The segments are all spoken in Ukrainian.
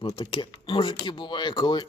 Отаке мужики буває, коли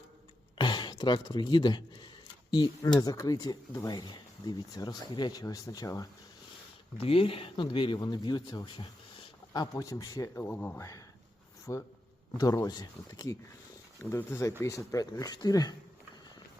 трактор їде і не закриті двері. Дивіться, розхирячилось спочатку двір, ну двері вони б'ються взагалі, а потім ще лобове в дорозі. Отакі ДТЗ 5504.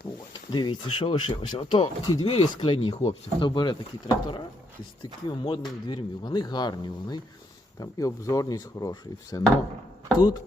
От, дивіться, що лишилося. Ото ці двері скляні, хлопці, хто бере такі трактора з такими модними дверьми, вони гарні, вони там і обзорність хороша, і все. Но тут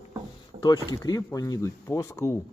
точки кріп вони йдуть по склу.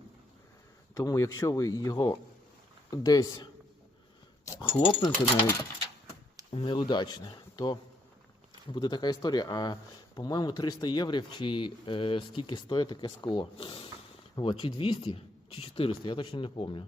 Тому якщо ви його десь хлопнете навіть неудачно, то буде така історія. А по-моєму 300 євро чи е, скільки стоїть таке скло. От, чи 200, чи 400, я точно не пам'ятаю.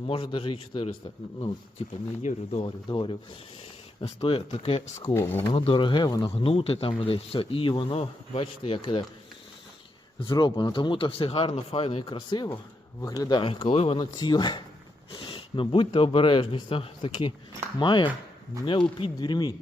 Може навіть і 400. Ну, типу, не євро, доларів, доларів. Стоїть таке скло. бо Воно дороге, воно гнуте там десь все. І воно, бачите, як іде зроблено. Тому то все гарно, файно і красиво виглядає, коли воно ціле. Ну будьте обережні, це такі має не лупіть дверьми.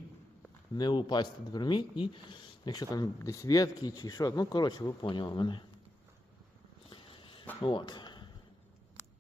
Не лупасти дверьми і якщо там десь ветки чи що, ну коротше, ви поняли мене. От.